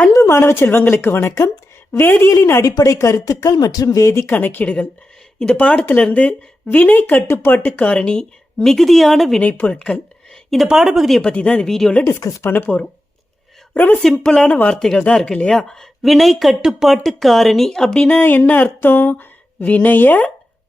அன்பு மாணவ செல்வங்களுக்கு வணக்கம். வேதியியலின் அடிப்படை கருத்துக்கள் மற்றும் வேதி கணக்கீடுகள். இந்த பாடத்திலிருந்து வினை கட்டுப்பாட்டு காரணி மிகுதியான வினைப்பொருட்கள் இந்த பாடப்பகுதியை பற்றி தான் இந்த வீடியோவில் டிஸ்கஸ் பண்ண போகிறோம் ரொம்ப சிம்பிளான வார்த்தைகள் தான் இருக்கு இல்லையா? வினை கட்டுப்பாட்டு காரணி அப்படின்னா என்ன அர்த்தம்? வினையை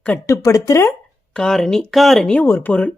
கட்டுப்படுத்துகிற காரணி காரணி ஒரு பொருள்.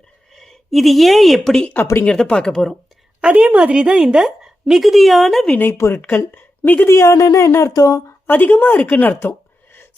இது ஏன் எப்படி அப்படிங்கிறத பார்க்க போகிறோம் அதே மாதிரி தான் இந்த மிகுதியான வினைப்பொருட்கள் மிகுதியானன்னா என்ன அர்த்தம்? அதிகமாக இருக்குன்னு அர்த்தம்.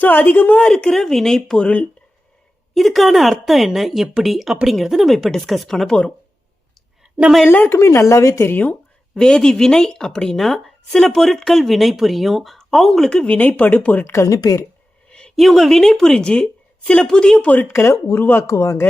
ஸோ அதிகமாக இருக்கிற வினைப்பொருள் இதுக்கான அர்த்தம் என்ன? எப்படி? அப்படிங்கிறத நம்ம இப்போ டிஸ்கஸ் பண்ண போகிறோம் நம்ம எல்லாருக்குமே நல்லாவே தெரியும். வேதி வினை அப்படின்னா சில பொருட்கள் வினை புரியும். அவங்களுக்கு வினைப்படு பொருட்கள்னு பேர். இவங்க வினை புரிஞ்சு சில புதிய பொருட்களை உருவாக்குவாங்க.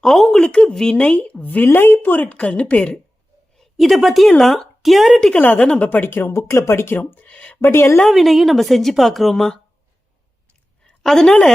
அவங்களுக்கு வினை விளை பொருட்கள்னு பேர். இதை பற்றியெல்லாம் தியாரிட்டிக்கலாக தான் நம்ம படிக்கிறோம் புக்கில் படிக்கிறோம். பட் எல்லா வினையும் நம்ம செஞ்சு பார்க்குறோமா? அதனால்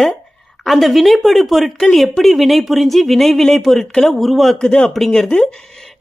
அந்த வினைப்படு பொருட்கள் எப்படி வினை புரிஞ்சு வினை விலை பொருட்களை உருவாக்குது அப்படிங்கிறது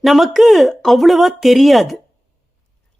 நமக்கு அவ்வளவா தெரியாது.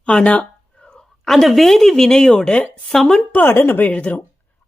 ஆனால் அந்த வேதி வினையோட சமன்பாடை நம்ம எழுதுகிறோம்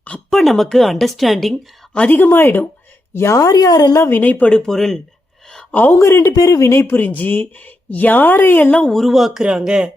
அப்போ நமக்கு அண்டர்ஸ்டாண்டிங் அதிகமாயிடும். யார் யாரெல்லாம் வினைப்படு பொருள் அவங்க ரெண்டு பேரும் வினை புரிஞ்சு யாரையெல்லாம் உருவாக்குறாங்க?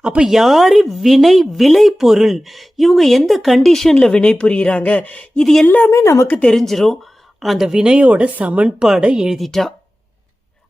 அப்போ யார் வினை விளை பொருள்? இவங்க எந்த கண்டிஷனில் வினை புரிகிறாங்க இது எல்லாமே நமக்கு தெரிஞ்சிடும் அந்த வினையோட சமன்பாடை எழுதிட்டா.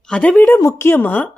அதை விட முக்கியமாக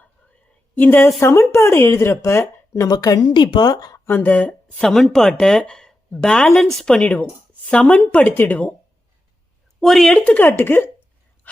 இந்த சமன்பாடை எழுதுகிறப்ப நம்ம கண்டிப்பாக அந்த சமன்பாட்டை பேலன்ஸ் பண்ணிடுவோம். சமன்படுத்திடுவோம். ஒரு எடுத்துக்காட்டுக்கு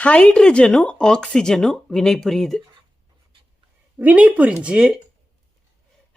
ஹைட்ரஜனும் ஆக்சிஜனும் வினை புரியுது. வினை புரிஞ்சு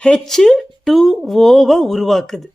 ஹெச் டூ ஓவை உருவாக்குது.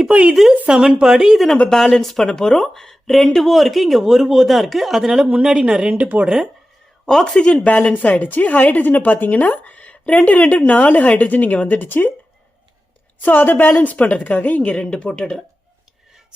இப்போ இது சமன்பாடு. இது நம்ம பேலன்ஸ் பண்ண போகிறோம் ரெண்டு ஓ இருக்குது இங்கே ஒரு ஓ தான் இருக்குது அதனால் முன்னாடி நான் ரெண்டு போடுறேன். ஆக்சிஜன் பேலன்ஸ் ஆகிடுச்சு ஹைட்ரஜனை பார்த்தீங்கன்னா ரெண்டு ரெண்டு நாலு ஹைட்ரஜன் இங்கே வந்துடுச்சு. ஸோ அதை பேலன்ஸ் பண்ணுறதுக்காக இங்கே ரெண்டு போட்டுடுறேன்.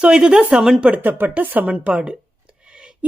ஸோ இதுதான் சமன்படுத்தப்பட்ட சமன்பாடு.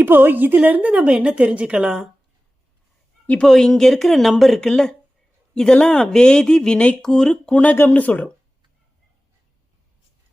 இப்போது இதிலிருந்து நம்ம என்ன தெரிஞ்சுக்கலாம்? இப்போ இங்கே இருக்கிற நம்பர் இருக்குல்ல? இதெல்லாம் வேதி வினைக்கூறு குணகம்னு சொல்கிறோம்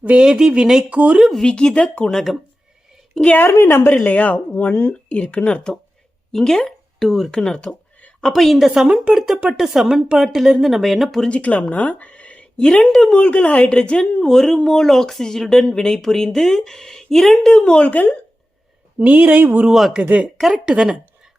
வேதி வினைக்கூறு விகித குணகம். இங்கே யாருமே நம்பர் இல்லையா? ஒன் இருக்குன்னு அர்த்தம். இங்கே டூ இருக்குன்னு அர்த்தம். அப்போ இந்த சமன்படுத்தப்பட்ட சமன்பாட்டிலிருந்து நம்ம என்ன புரிஞ்சுக்கலாம்னா இரண்டு மோல்கள் ஹைட்ரஜன் ஒரு மோல் ஆக்சிஜனுடன் வினைபுரிந்து இரண்டு மோல்கள் நீரை உருவாக்குது. கரெக்டு தானே?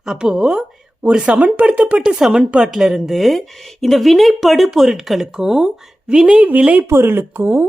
அப்போது ஒரு சமன்படுத்தப்பட்ட சமன்பாட்டிலிருந்து இந்த வினைப்படு பொருட்களுக்கும் வினை விளைபொருளுக்கும்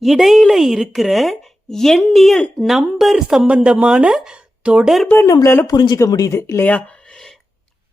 இடையில இருக்கிற எண்ணியல் நம்பர் சம்பந்தமான தொடர்பை நம்மளால புரிஞ்சுக்க முடியுது இல்லையா?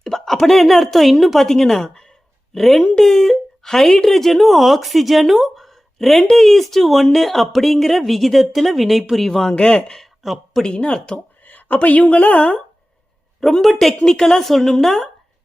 இப்ப- என்ன அர்த்தம்? இன்னும் பார்த்தீங்கன்னா ரெண்டு ஹைட்ரஜனும் ஆக்சிஜனும் ரெண்டு ஈஸ்டு ஒன்று அப்படிங்கிற விகிதத்தில் வினை புரிவாங்க அப்படின்னு அர்த்தம். அப்போ இவங்களாம் ரொம்ப டெக்னிக்கலாக சொல்லணும்னா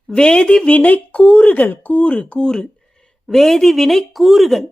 வேதி வினை கூறுகள் கூறு கூறு. வேதி வினை கூறுகள்.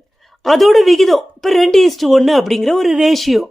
அதோட விகிதம் இப்போ ரெண்டு இஸ்டு ஒன்று அப்படிங்கிற ஒரு ரேஷியோ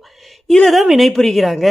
இதில் தான் வினை புரிகிறாங்க.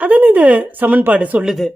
அதான் இந்த சமன்பாடு சொல்லுது.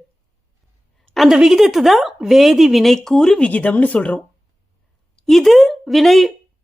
அந்த விகிதத்தை தான் வேதி வினைக்கூறு விகிதம்னு சொல்கிறோம் இது வினை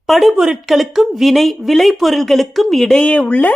படுபொருட்களுக்கும் வினை விளைபொருள்களுக்கும் இடையே உள்ள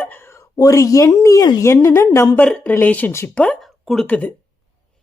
ஒரு எண்ணியல் எண்ணுன நம்பர் ரிலேஷன்ஷிப்பை கொடுக்குது.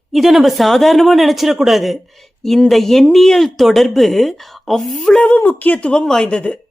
இதை நம்ம சாதாரணமாக நினச்சிடக்கூடாது. இந்த எண்ணியல் தொடர்பு அவ்வளவு முக்கியத்துவம் வாய்ந்தது.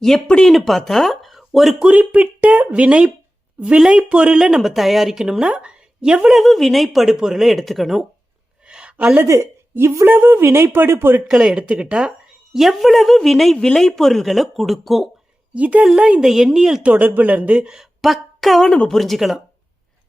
எப்படின்னு பார்த்தா ஒரு குறிப்பிட்ட வினை விளைபொருளை நம்ம தயாரிக்கணும்னா எவ்வளவு வினைப்படு பொருளை எடுத்துக்கணும்? அல்லது இவ்வளவு வினைப்படு பொருட்களை எடுத்துக்கிட்டா எவ்வளவு வினை விளை பொருள்களை கொடுக்கும்? இதெல்லாம் இந்த எண்ணியல் தொடர்புலேருந்து பக்காவாக நம்ம புரிஞ்சுக்கலாம்.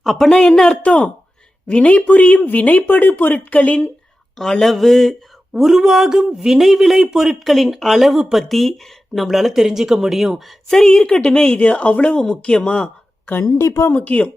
அப்போனா என்ன அர்த்தம்? வினைபுரியும் வினைப்படு பொருட்களின் அளவு உருவாகும் வினைவிலை பொருட்களின் அளவு பத்தி நம்மளால தெரிஞ்சுக்க முடியும். சரி இருக்கட்டுமே இது அவ்வளவு முக்கியமா? கண்டிப்பா முக்கியம்.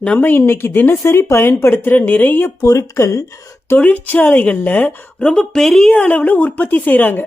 நம்ம இன்னைக்கு தினசரி பயன்படுத்துகிற நிறைய பொருட்கள் தொழிற்சாலைகளில் ரொம்ப பெரிய அளவில் உற்பத்தி செய்கிறாங்க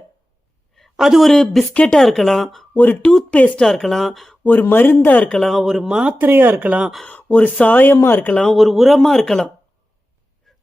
அது ஒரு பிஸ்கெட்டாக இருக்கலாம் ஒரு டூத் பேஸ்ட்டாக இருக்கலாம் ஒரு மருந்தாக இருக்கலாம் ஒரு மாத்திரையாக இருக்கலாம் ஒரு சாயமாக இருக்கலாம் ஒரு உரமாக இருக்கலாம்.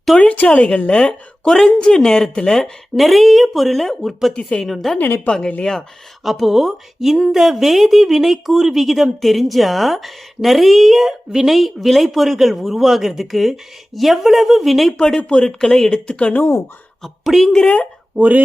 தொழிற்சாலைகளில் குறைஞ்ச நேரத்தில் நிறைய பொருளை உற்பத்தி செய்யணும்னு தான் நினைப்பாங்க இல்லையா? அப்போது இந்த வேதி வினைக்கூறு விகிதம் தெரிஞ்சால் நிறைய வினை விளைபொருள்கள் உருவாகிறதுக்கு எவ்வளவு வினைப்படு பொருட்களை எடுத்துக்கணும் அப்படிங்கிற ஒரு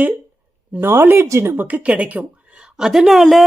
நாலேஜ் நமக்கு கிடைக்கும். அதனால்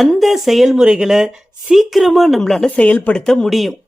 அந்த செயல்முறைகளை சீக்கிரமாக நம்மளால் செயல்படுத்த முடியும்.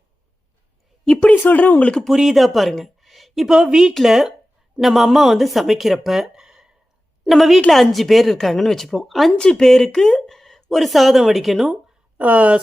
இப்படி சொல்கிறேன் உங்களுக்கு புரியுதா பாருங்கள் இப்போ வீட்டில் நம்ம அம்மா வந்து சமைக்கிறப்ப நம்ம வீட்டில் அஞ்சு பேர் இருக்காங்கன்னு வச்சுப்போம். அஞ்சு பேருக்கு ஒரு சாதம் வடிக்கணும்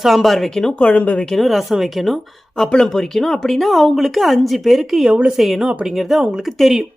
சாம்பார் வைக்கணும் குழம்பு வைக்கணும் ரசம் வைக்கணும் அப்பளம் பொரிக்கணும். அப்படின்னா அவங்களுக்கு அஞ்சு பேருக்கு எவ்வளோ செய்யணும் அப்படிங்கிறது அவங்களுக்கு தெரியும்.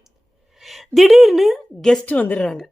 திடீர்னு கெஸ்ட் வந்துடுறாங்க.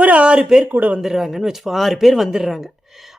ஒரு ஆறு பேர் கூட வந்துடுறாங்கன்னு வச்சுப்போம் ஆறு பேர் வந்துடுறாங்க.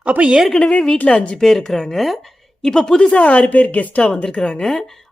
அப்போ ஏற்கனவே வீட்டில் அஞ்சு பேர் இருக்கிறாங்க. இப்போ புதுசாக ஆறு பேர் கெஸ்ட்டாக வந்திருக்கிறாங்க.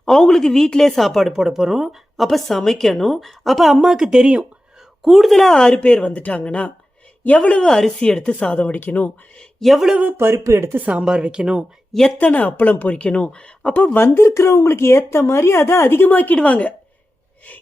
அவங்களுக்கு வீட்டிலே சாப்பாடு போட போகிறோம் அப்போ சமைக்கணும். அப்போ அம்மாவுக்கு தெரியும். கூடுதலாக ஆறு பேர் வந்துட்டாங்கன்னா எவ்வளவு அரிசி எடுத்து சாதம் வடிக்கணும்? எவ்வளவு பருப்பு எடுத்து சாம்பார் வைக்கணும்? எத்தனை அப்பளம் பொரிக்கணும்? அப்போ வந்திருக்கிறவங்களுக்கு ஏற்ற மாதிரி அதை அதிகமாக்கிடுவாங்க.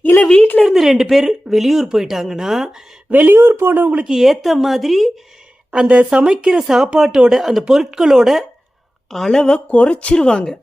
இல்லை வீட்டில் இருந்து ரெண்டு பேர் வெளியூர் போயிட்டாங்கன்னா வெளியூர் போனவங்களுக்கு ஏற்ற மாதிரி அந்த சமைக்கிற சாப்பாட்டோட அந்த பொருட்களோட அளவை குறைச்சிருவாங்க.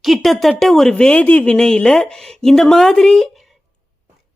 கிட்டத்தட்ட ஒரு வேதி வினையில் இந்த மாதிரி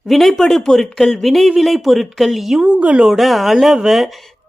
வினைப்படு பொருட்கள் வினைவிலை பொருட்கள் இவங்களோட அளவை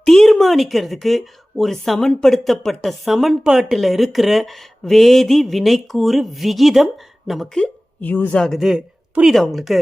தீர்மானிக்கிறதுக்கு ஒரு சமன்படுத்தப்பட்ட சமன்பாட்டில் இருக்கிற வேதி வினைக்கூறு விகிதம் நமக்கு யூஸ் ஆகுது. புரியுதா உங்களுக்கு?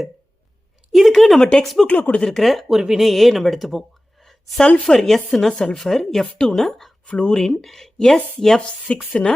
இதுக்கு நம்ம டெக்ஸ்ட் புக்கில் கொடுத்துருக்கிற ஒரு வினையே நம்ம எடுத்துப்போம். சல்ஃபர் எஸ்னா சல்ஃபர் எஃப் டூனா ஃப்ளூரின் எஸ் எஃப் சிக்ஸ்னா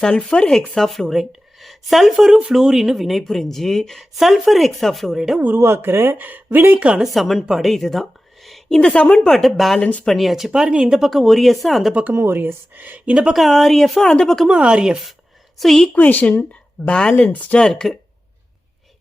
சல்ஃபர் ஹெக்ஸா ஃப்ளூரைட் சல்ஃபரும் ஃப்ளூரினும் வினை புரிஞ்சு சல்ஃபர் ஹெக்ஸா ஃப்ளூரைடை உருவாக்குற வினைக்கான சமன்பாடு இதுதான். இந்த சமன்பாட்டை பேலன்ஸ் பண்ணியாச்சு. பாருங்கள் இந்த பக்கம் ஒரு எஸ் அந்த பக்கமும் ஒரு எஸ் இந்த பக்கம் ஆர்எஃப் அந்த பக்கமும் ஆர்எஃப் ஸோ ஈக்குவேஷன் பேலன்ஸ்டாக இருக்குது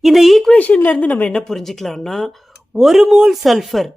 இந்த ஈக்குவேஷன்லேருந்து நம்ம என்ன புரிஞ்சுக்கலாம்னா ஒரு மோல் சல்ஃபர்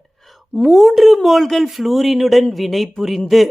மூன்று மோல்கள் ஃப்ளூரினுடன் வினை புரிந்து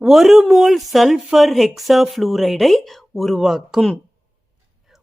ஒரு மோல் சல்ஃபர் ஹெக்ஸா ஃப்ளூரைடை உருவாக்கும்.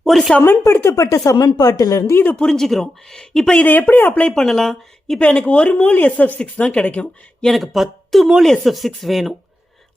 ஒரு சமன்படுத்தப்பட்ட சமன்பாட்டிலிருந்து இதை புரிஞ்சுக்கிறோம். இப்போ இதை எப்படி அப்ளை பண்ணலாம்? இப்போ எனக்கு ஒரு மோல் எஸ்எஃப் சிக்ஸ் தான் கிடைக்கும். எனக்கு பத்து மோல் எஸ்எஃப் சிக்ஸ் வேணும்.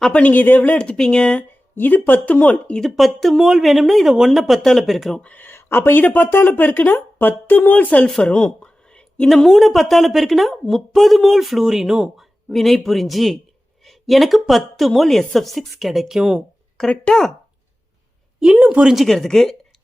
அப்போ நீங்கள் இதை எவ்வளோ எடுத்துப்பீங்க? இது பத்து மோல். இது பத்து மோல் வேணும்னா இதை ஒன்றை பத்தால் பெருக்கிறோம். அப்போ இதை பத்தால் பெருக்குனா பத்து மோல் சல்ஃபரும் இந்த மூணை பத்தால் பெருக்குனா முப்பது மோல் ஃப்ளூரினும் வினை புரிஞ்சு. எனக்கு பத்து மோல் எஸ்எஃப் சிக்ஸ் கிடைக்கும். கரெக்டா இன்னும் புரிஞ்சுக்கிறதுக்கு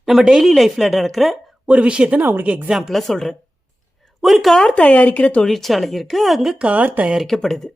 நம்ம டெய்லி லைஃப்பில் நடக்கிற ஒரு விஷயத்தை நான் உங்களுக்கு எக்ஸாம்பிளாக சொல்கிறேன் ஒரு கார் தயாரிக்கிற தொழிற்சாலை இருக்குது அங்கே கார் தயாரிக்கப்படுது.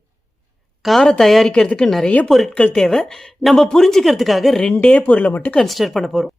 காரை தயாரிக்கிறதுக்கு நிறைய பொருட்கள் தேவை. நம்ம புரிஞ்சுக்கிறதுக்காக ரெண்டே பொருளை மட்டும் கன்சிடர் பண்ண போகிறோம்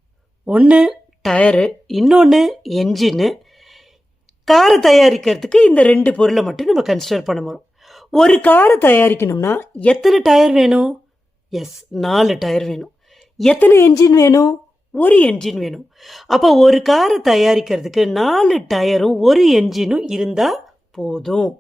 ஒன்று டயரு இன்னொன்று என்ஜின்னு. காரை தயாரிக்கிறதுக்கு இந்த ரெண்டு பொருளை மட்டும் நம்ம கன்சிடர் பண்ண போகிறோம் ஒரு காரை தயாரிக்கணும்னா எத்தனை டயர் வேணும்? எஸ் நாலு டயர் வேணும். எத்தனை என்ஜின் வேணும்? ஒரு என்ஜின் வேணும். அப்போ ஒரு காரை தயாரிக்கிறதுக்கு நாலு டயரும் ஒரு என்ஜினும் இருந்தால் போதும்.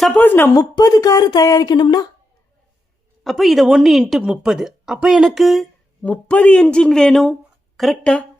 சப்போஸ் நான் முப்பது காரை தயாரிக்கணும்னா? அப்போ இதை ஒன்று இன்ட்டு முப்பது. அப்போ எனக்கு முப்பது என்ஜின் வேணும். கரெக்டாக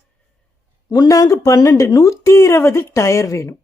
முன்னாங்க பன்னெண்டு நூற்றி இருபது டயர் வேணும்.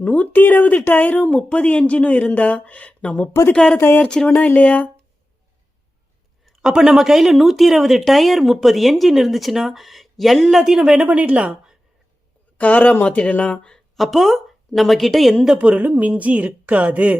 நூற்றி இருபது டயரும் முப்பது என்ஜினும் இருந்தால் நான் முப்பது காரை தயாரிச்சிருவேனா இல்லையா? அப்போ நம்ம கையில் நூற்றி இருபது டயர் முப்பது என்ஜின் இருந்துச்சுன்னா எல்லாத்தையும் நம்ம என்ன பண்ணிடலாம்? காராக மாற்றிடலாம் அப்போது நம்மக்கிட்ட எந்த பொருளும் மிஞ்சி இருக்காது.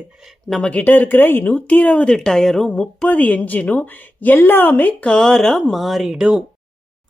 நம்மக்கிட்ட இருக்கிற நூற்றி இருபது டயரும் முப்பது என்ஜினும் எல்லாமே காராக மாறிடும்.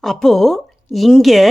அப்போது இங்கே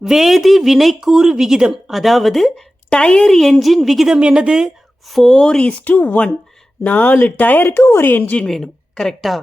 வேதி வினைக்கூறு விகிதம் அதாவது டயர் என்ஜின் விகிதம் என்னது? ஃபோர் இஸ் டு ஒன் நாலு டயருக்கு ஒரு என்ஜின் வேணும் கரெக்டா?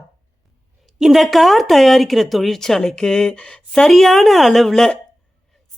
இந்த கார் தயாரிக்கிற தொழிற்சாலைக்கு சரியான அளவில்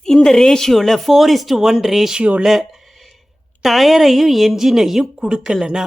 இந்த ரேஷியோவில் ஃபோர் இஸ் டு ஒன் ரேஷியோவில் டயரையும் என்ஜினையும் கொடுக்கலனா?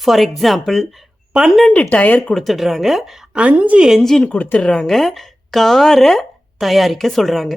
ஃபார் எக்ஸாம்பிள் பன்னெண்டு டயர் கொடுத்துடுறாங்க அஞ்சு என்ஜின் கொடுத்துடுறாங்க காரை தயாரிக்க சொல்கிறாங்க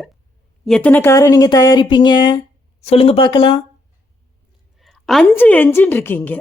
எத்தனை காரை நீங்கள் தயாரிப்பீங்க? சொல்லுங்கள் பார்க்கலாம். அஞ்சு என்ஜின் இருக்கீங்க.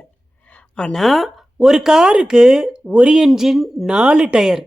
ஆனால் ஒரு காருக்கு ஒரு என்ஜின் நாலு டயர்.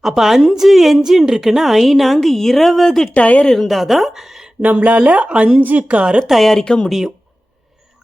அப்போ அஞ்சு என்ஜின் இருக்குன்னா ஐநாங்கு இருபது டயர் இருந்தால் தான் நம்மளால் அஞ்சு காரை தயாரிக்க முடியும்.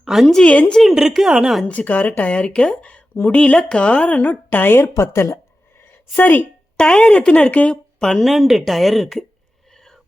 அஞ்சு என்ஜின் இருக்குது ஆனால் அஞ்சு காரை தயாரிக்க முடியல. காரணம் டயர் பத்தலை. சரி டயர் எத்தனை இருக்குது பன்னெண்டு டயர் இருக்குது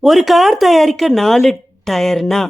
ஒரு கார் தயாரிக்க நாலு டயர்னா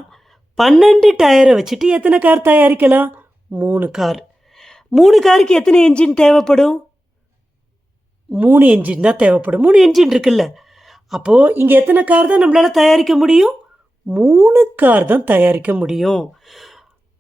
பன்னெண்டு டயரை வச்சுட்டு எத்தனை கார் தயாரிக்கலாம்? மூணு கார். மூணு காருக்கு எத்தனை என்ஜின் தேவைப்படும்? மூணு என்ஜின் தான் தேவைப்படும். மூணு என்ஜின் இருக்குல்ல. அப்போது இங்கே எத்தனை கார் தான் நம்மளால் தயாரிக்க முடியும்? மூணு கார் தான் தயாரிக்க முடியும்.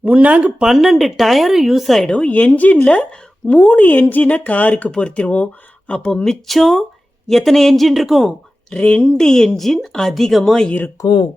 முன்னாங்க பன்னெண்டு டயரும் யூஸ் ஆகிடும் என்ஜினில் மூணு என்ஜினை காருக்கு பொருத்திடுவோம் அப்போ மிச்சம் எத்தனை என்ஜின் இருக்கும்? ரெண்டு என்ஜின் அதிகமாக இருக்கும்.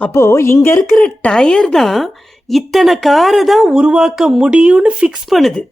அப்போது இங்கே இருக்கிற டயர் தான் இத்தனை காரை தான் உருவாக்க முடியும்னு ஃபிக்ஸ் பண்ணுது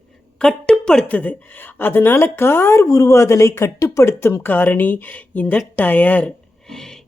கட்டுப்படுத்துது. அதனால் கார் உருவாதலை கட்டுப்படுத்தும் காரணி இந்த டயர்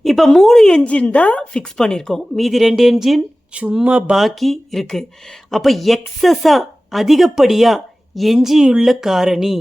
இப்போ மூணு என்ஜின் தான் ஃபிக்ஸ் பண்ணியிருக்கோம் மீதி ரெண்டு என்ஜின் சும்மா பாக்கி இருக்குது அப்போ எக்ஸஸாக அதிகப்படியாக எஞ்சியுள்ள காரணி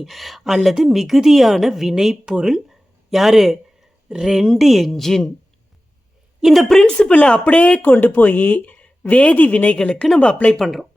அல்லது மிகுதியான வினைப்பொருள் யாரு? ரெண்டு என்ஜின் இந்த பிரின்சிபலை அப்படியே கொண்டு போய் வேதி வினைகளுக்கு நம்ம அப்ளை பண்ணுறோம்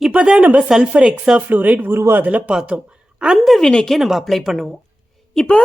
இப்போ தான் நம்ம சல்ஃபர் எக்ஸா ஃப்ளூரைட் உருவாதலை பார்த்தோம். அந்த வினைக்கே நம்ம அப்ளை பண்ணுவோம். இப்போ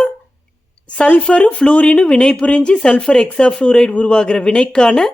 சல்ஃபரும் ஃப்ளூரினும் வினை புரிஞ்சு சல்ஃபர் எக்ஸா ஃப்ளூரைட் உருவாகிற வினைக்கான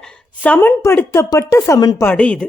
சமன்படுத்தப்பட்ட சமன்பாடு இது.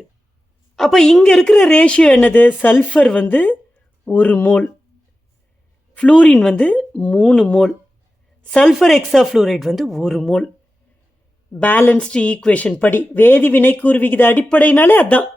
அப்போ இங்கே இருக்கிற ரேஷியோ என்னது? சல்ஃபர் வந்து ஒரு மோல். ஃப்ளூரின் வந்து மூணு மோல். சல்ஃபர் எக்ஸாஃப்ளூரைட் வந்து ஒரு மோல். பேலன்ஸ்டு ஈக்குவேஷன் படி. வேதி வினைக்கூறு விகித அடிப்படையினாலே அதுதான்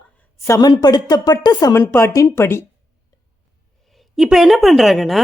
சமன்படுத்தப்பட்ட சமன்பாட்டின் படி. இப்போ என்ன பண்ணுறாங்கன்னா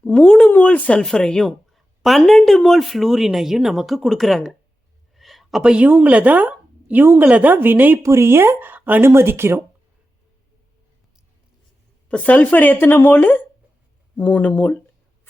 மூணு மோல் சல்ஃபரையும் பன்னெண்டு மோல் ஃப்ளூரினையும் நமக்கு கொடுக்குறாங்க. அப்போ இவங்கள தான் இவங்கள தான் வினை புரிய அனுமதிக்கிறோம். இப்போ சல்ஃபர் எத்தனை மோல் மூணு மோல்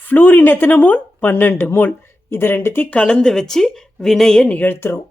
ஃப்ளூரின் எத்தனை மோல் பன்னெண்டு மோல் இது ரெண்டுத்தையும் கலந்து வச்சு வினையை நிகழ்த்துறோம்.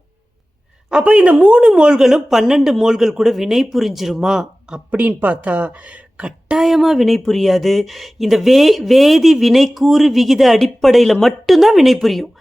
அப்போ இந்த மூணு மோல்களும் பன்னெண்டு மோல்கள் கூட வினை புரிஞ்சிருமா? அப்படின்னு பார்த்தா கட்டாயமாக வினை புரியாது. இந்த வே வேதி வினைக்கூறு விகித அடிப்படையில் மட்டும்தான் வினை புரியும்.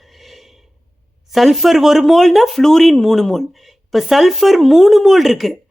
சல்ஃபர் ஒரு மோல்னா ஃப்ளூரின் மூணு மோல் இப்போ சல்ஃபர் மூணு மோல் இருக்குது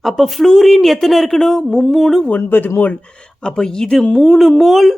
அப்போ ஃப்ளூரின் எத்தனை இருக்கணும்? மும்மூணு ஒன்பது மோல். அப்போ இது மூணு மோல்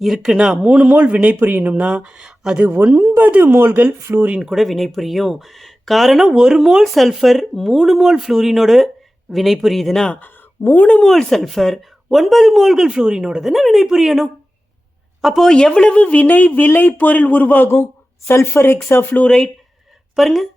இருக்குன்னா மூணு மோல் வினை புரியணும்னா அது ஒன்பது மோல்கள் ஃப்ளூரின் கூட வினை புரியும் காரணம் ஒரு மோல் சல்ஃபர் மூணு மோல் ஃப்ளூரினோட வினை புரியுதுன்னா மூணு மோல் சல்ஃபர் ஒன்பது மோல்கள் ஃப்ளூரினோட தானே வினை புரியணும் அப்போது எவ்வளவு வினை விலை பொருள் உருவாகும்? சல்ஃபர் ஹெக்ஸா ஃப்ளூரைட் பாருங்கள்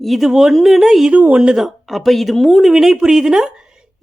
இது ஒன்றுனா இதுவும் ஒன்று தான் அப்போ இது மூணு வினை புரியுதுன்னா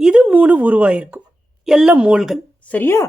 இது மூணு உருவாயிருக்கும். எல்லாம் மோல்கள் சரியா?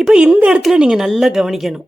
இப்போ இந்த இடத்துல நீங்கள் நல்லா கவனிக்கணும்.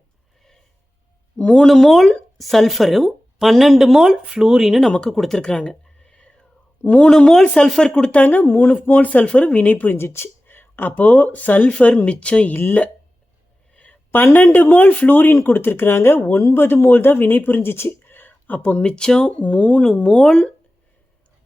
மூணு மோல் சல்ஃபரும் பன்னெண்டு மோல் ஃப்ளூரினும் நமக்கு கொடுத்துருக்குறாங்க. மூணு மோல் சல்ஃபர் கொடுத்தாங்க மூணு மோல் சல்ஃபரும் வினை புரிஞ்சிச்சு. அப்போது சல்ஃபர் மிச்சம் இல்லை. பன்னெண்டு மோல் ஃப்ளூரின் கொடுத்துருக்குறாங்க ஒன்பது மோல் தான் வினை புரிஞ்சிச்சு. அப்போ மிச்சம் மூணு மோல்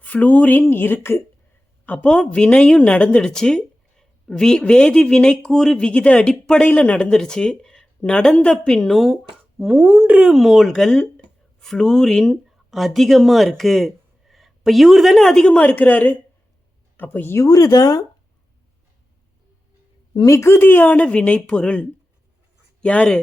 ஃப்ளூரின் இருக்குது அப்போது வினையும் நடந்துடுச்சு. வி வேதி வினைக்கூறு விகித அடிப்படையில் நடந்துடுச்சு. நடந்த பின்னும் மூன்று மோல்கள் ஃப்ளூரின் அதிகமாக இருக்குது இப்போ இவர் தானே அதிகமாக இருக்கிறாரு? அப்போ இவரு தான் மிகுதியான வினைப்பொருள். யார்?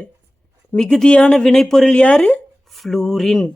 மிகுதியான வினைப்பொருள் யார்? ஃப்ளூரின்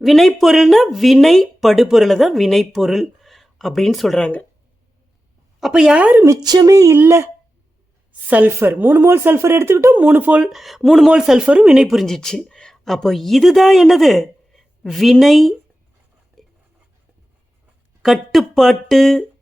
வினைப்பொருள்னா வினை படுபொருளை தான் வினைப்பொருள் அப்படின்னு சொல்கிறாங்க அப்போ யார் மிச்சமே இல்லை? சல்ஃபர். மூணு மோல் சல்ஃபர் எடுத்துக்கிட்டோம் மூணு போல் மூணு மோல் சல்ஃபரும் வினை புரிஞ்சிச்சு. அப்போ இதுதான் என்னது? வினை கட்டுப்பாட்டு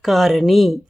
காரணி.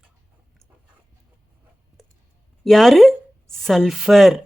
யாரு? சல்ஃபர்.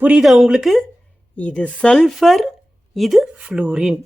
புரியுதா உங்களுக்கு? இது சல்ஃபர் இது ஃப்ளூரின்.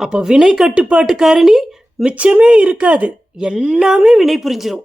அப்போ வினை கட்டுப்பாட்டு காரணி மிச்சமே இருக்காது. எல்லாமே வினை புரிஞ்சிடும்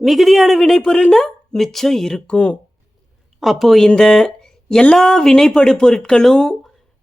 மிகுதியான வினைப்பொருள்னா மிச்சம் இருக்கும். அப்போது இந்த எல்லா வினைப்படு பொருட்களும்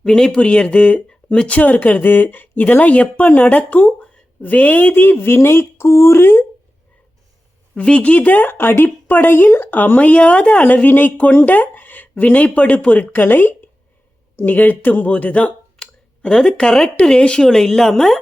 வினை புரியறது மிச்சம் இருக்கிறது இதெல்லாம் எப்போ நடக்கும்? வேதி வினைக்கூறு விகித அடிப்படையில் அமையாத அளவினை கொண்ட வினைப்படு பொருட்களை நிகழ்த்தும் போது தான் அதாவது கரெக்ட் ரேஷியோவில் இல்லாமல்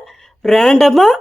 ரேண்டமாக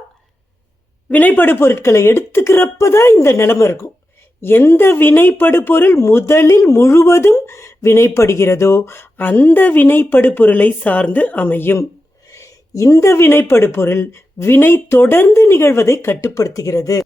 வினைப்படு பொருட்களை எடுத்துக்கிறப்ப தான் இந்த நிலைமை இருக்கும். எந்த வினைப்படு பொருள் முதலில் முழுவதும் வினைப்படுகிறதோ அந்த வினைப்படு பொருளை சார்ந்து அமையும். இந்த வினைப்படு பொருள் வினை தொடர்ந்து நிகழ்வதை கட்டுப்படுத்துகிறது.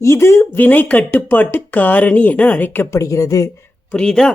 இது வினை கட்டுப்பாட்டு காரணி என அழைக்கப்படுகிறது. புரியுதா?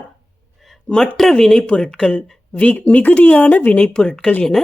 மற்ற வினைப்பொருட்கள் வி மிகுதியான வினைப்பொருட்கள் என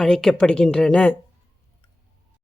அழைக்கப்படுகின்றன.